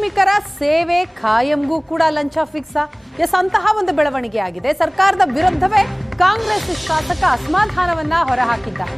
ಕಾರ್ಮಿಕರ ಸೇವೆ ಖಾಯಂಗೂ ಕೂಡ ಲಂಚ ಫಿಕ್ಸ. ಎಸ್, ಅಂತಹ ಒಂದು ಬೆಳವಣಿಗೆ ಆಗಿದೆ. ಸರ್ಕಾರದ ವಿರುದ್ಧವೇ ಕಾಂಗ್ರೆಸ್ ಶಾಸಕ ಅಸಮಾಧಾನವನ್ನ ಹೊರಹಾಕಿದ್ದಾರೆ.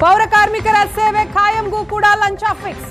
ಪೌರ ಕಾರ್ಮಿಕರ ಸೇವೆ ಖಾಯಂಗೂ ಕೂಡ ಲಂಚ ಫಿಕ್ಸ್.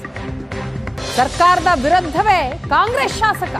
ಸರ್ಕಾರದ ವಿರುದ್ಧವೇ ಕಾಂಗ್ರೆಸ್ ಶಾಸಕ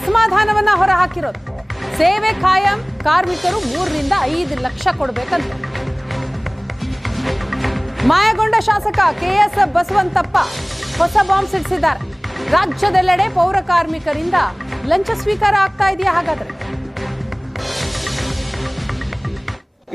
ಅಸಮಾಧಾನವನ್ನ ಹೊರಹಾಕಿರೋದು. ಸೇವೆ ಖಾಯಂ ಕಾರ್ಮಿಕರು ಮೂರರಿಂದ ಐದು ಲಕ್ಷ ಕೊಡಬೇಕಂತ. ಮಾಯಗೊಂಡ ಶಾಸಕ ಕೆಎಸ್ ಬಸವಂತಪ್ಪ ಹೊಸ ಬಾಂಬ್ ಸಿಡಿಸಿದ್ದಾರೆ. ರಾಜ್ಯದೆಲ್ಲೆಡೆ ಪೌರ ಕಾರ್ಮಿಕರಿಂದ ಲಂಚ ಸ್ವೀಕಾರ ಆಗ್ತಾ ಇದೆಯಾ ಹಾಗಾದ್ರೆ?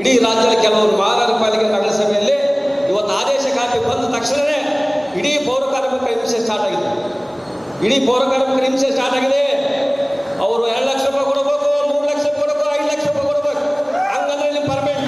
ಇಡೀ ರಾಜ್ಯದ ಕೆಲವರು ಮಹಾನಗರ ಪಾಲಿಕೆ ನಗರಸಭೆಯಲ್ಲಿ ಇವತ್ತು ಆದೇಶ ಖಾತೆ ಬಂದ ತಕ್ಷಣವೇ ಇಡೀ ಪೌರ ಕಾರ್ಮಿಕರ ಹಿಂಸೆ ಸ್ಟಾರ್ಟ್ ಆಗಿದೆ. ಇಡೀ ಪೌರ ಕಾರ್ಮಿಕರ ಹಿಂಸೆ ಸ್ಟಾರ್ಟ್ ಆಗಿದೆ. ಅವರು ಎರಡು ಲಕ್ಷ ರೂಪಾಯಿ ಕೊಡಬೇಕು, ಮೂರು ಲಕ್ಷ ಕೊಡಬೇಕು, ಐದು ಲಕ್ಷ ರೂಪಾಯಿ ಕೊಡಬೇಕು. ಹಂಗಂದ್ರೆ ಇಲ್ಲಿ ಪರ್ಮಿಟ್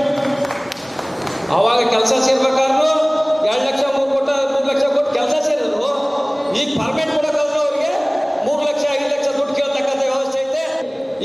ಅವಾಗ ಕೆಲಸ ಸೇರ್ಬೇಕಾದ್ರು ಎರಡು ಲಕ್ಷ, ಮೂರು ಕೊಟ್ಟ, ಮೂರು ಲಕ್ಷ ಕೊಟ್ಟು ಕೆಲಸ ಸೇರಿದ್ರು. ಈಗ ಪರ್ಮನೆಂಟ್ ಕೊಡೋಕ್ಕಾದ್ರೆ ಅವ್ರಿಗೆ ಮೂರು ಲಕ್ಷ ಐದು ಲಕ್ಷ ದುಡ್ಡು ಕೇಳ್ತಕ್ಕಂಥ ವ್ಯವಸ್ಥೆ ಐತೆ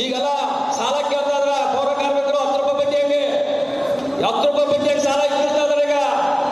ಈಗೆಲ್ಲ ಸಾಲ ಕೇಳ್ತಾ ಇದ್ರ ಪೌರ ಕಾರ್ಮಿಕರು ಹತ್ತು ರೂಪಾಯಿ ಬಡ್ಡಿ ಹಂಗೆ ಬಡ್ಡಿ ಹಂಗೆ ಸಾಲ ಕೇಳ್ತಾ ಇದಾರೆ ಈಗ.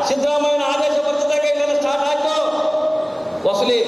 ಸಿದ್ದರಾಮಯ್ಯನ ಆದೇಶ ಬರ್ತಿದ್ದಾಗ ಇಲ್ಲೆಲ್ಲ ಸ್ಟಾರ್ಟ್ ಆಯ್ತು. ವಸೂಲಿ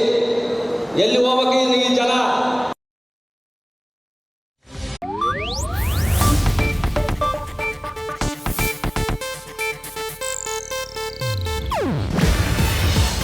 ಎಲ್ಲಿ ಹೋಗ್ಬೇಕು ಈ- ಈ ಜನ?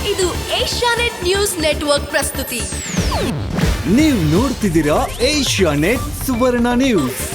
ಇದು ಏಷ್ಯಾನೆಟ್ ನ್ಯೂಸ್ ನೆಟ್ವರ್ಕ್ ಪ್ರಸ್ತುತಿ. ನೀವು ನೋಡ್ತಿದ್ದೀರಾ ಏಷ್ಯಾನೆಟ್ ಸುವರ್ಣ ನ್ಯೂಸ್.